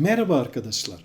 Merhaba arkadaşlar.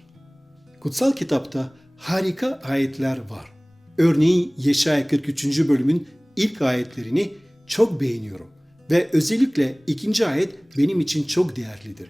Kutsal kitapta harika ayetler var. Örneğin Yeşaya 43. bölümün ilk ayetlerini çok beğeniyorum. Ve özellikle ikinci ayet benim için çok değerlidir.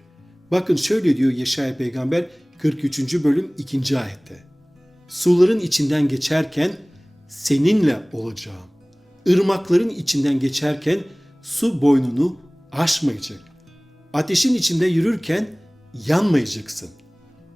Bakın şöyle diyor Yeşaya peygamber 43. bölüm 2. ayette. Suların içinden geçerken seninle olacağım. Irmakların içinden geçerken su boynunu aşmayacak. Ateşin içinde yürürken yanmayacaksın.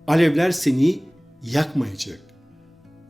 Alevler seni yakmayacak.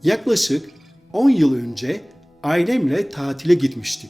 Yaklaşık 10 yıl önce ailemle tatile gitmiştik.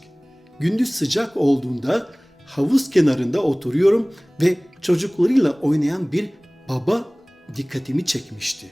Gündüz sıcak olduğunda havuz kenarında oturuyorum ve çocuklarıyla oynayan bir baba dikkatimi çekmişti.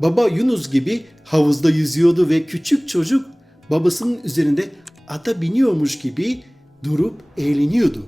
Baba Yunus gibi havuzda yüzüyordu ve küçük çocuk babasının üzerinde ata biniyormuş gibi durup eğleniyordu.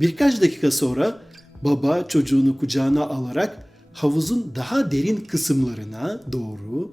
Birkaç dakika sonra baba çocuğunu kucağına alarak havuzun daha derin kısımlarına doğru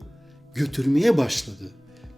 götürmeye başladı.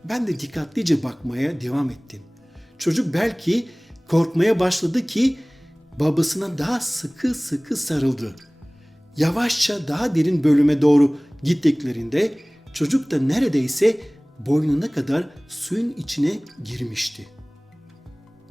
Ben de dikkatlice bakmaya devam ettim. Çocuk belki korkmaya başladı ki babasına daha sıkı sıkı sarıldı. Yavaşça daha derin bölüme doğru gittiklerinde çocuk da neredeyse boynuna kadar suyun içine girmişti.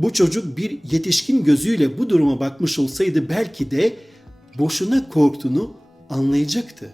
Bu çocuk bir yetişkin gözüyle bu duruma bakmış olsaydı belki de boşuna korktuğunu anlayacaktı.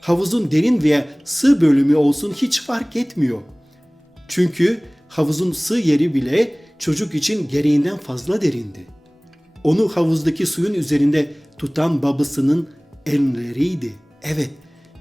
Havuzun derin veya sığ bölümü olsun hiç fark etmiyor. Çünkü havuzun sığ yeri bile çocuk için gereğinden fazla derindi. Onu havuzdaki suyun üzerinde tutan babasının elleriydi. Evet,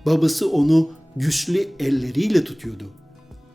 babası onu güçlü elleriyle tutuyordu.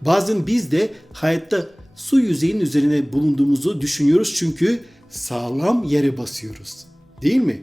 Bazen biz de hayatta su yüzeyinin üzerine bulunduğumuzu düşünüyoruz çünkü sağlam yere basıyoruz. Değil mi?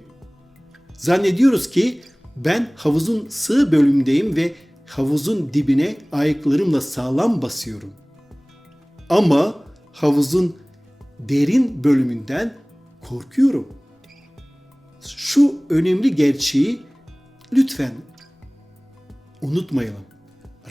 Zannediyoruz ki ben havuzun sığ bölümündeyim ve havuzun dibine ayaklarımla sağlam basıyorum. Ama havuzun derin bölümünden korkuyorum. Şu önemli gerçeği lütfen unutmayalım.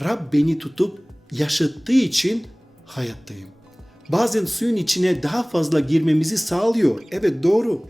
Rab beni tutup yaşattığı için hayattayım. Bazen suyun içine daha fazla girmemizi sağlıyor. Evet doğru.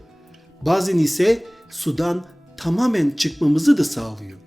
Bazen ise sudan tamamen çıkmamızı da sağlıyor.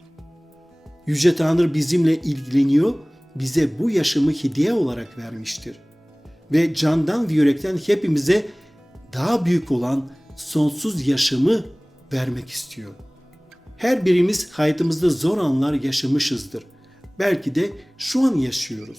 Yüce Tanrı bizimle ilgileniyor, bize bu yaşamı hediye olarak vermiştir. Ve candan ve yürekten hepimize daha büyük olan sonsuz yaşamı vermek istiyor. Her birimiz hayatımızda zor anlar yaşamışızdır. Belki de şu an yaşıyoruz.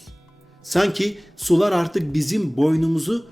Sanki sular artık bizim boynumuzu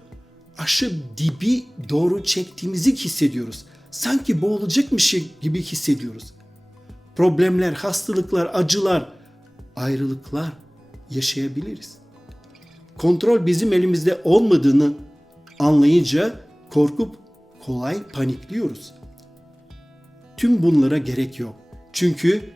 aşıp dibi doğru çektiğimizi hissediyoruz. Sanki boğulacakmış gibi hissediyoruz. Problemler, hastalıklar, acılar, ayrılıklar yaşayabiliriz. Kontrol bizim elimizde olmadığını anlayınca korkup kolay panikliyoruz. Tüm bunlara gerek yok. Çünkü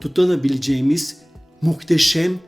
tutanabileceğimiz muhteşem,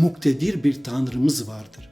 muktedir bir Tanrımız vardır.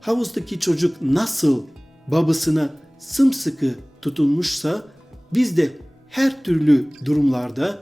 Havuzdaki çocuk nasıl babasına sımsıkı tutunmuşsa biz de her türlü durumlarda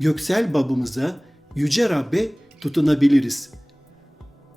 göksel babamıza, yüce Rabbe tutunabiliriz.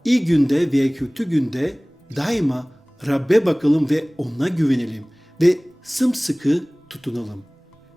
İyi günde veya kötü günde daima Rabbe bakalım ve ona güvenelim ve sımsıkı tutunalım.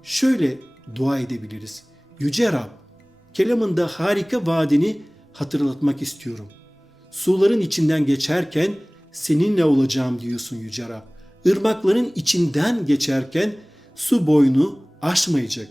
Şöyle dua edebiliriz. Yüce Rab, kelamında harika vaadini hatırlatmak istiyorum. Suların içinden geçerken seninle olacağım diyorsun Yüce Rab. Irmakların içinden geçerken su boyunu aşmayacak.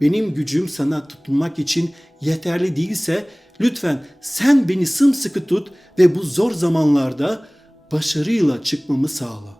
Benim gücüm sana tutunmak için yeterli değilse lütfen sen beni sımsıkı tut ve bu zor zamanlarda başarıyla çıkmamı sağla.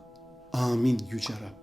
Amin Yüce Rab.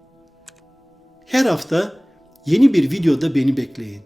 Her hafta yeni bir videoda beni bekleyin.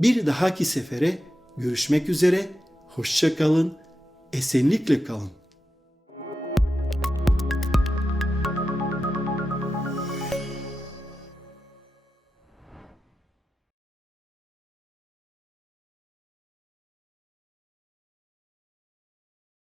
Bir dahaki sefere görüşmek üzere, hoşça kalın, esenlikle kalın.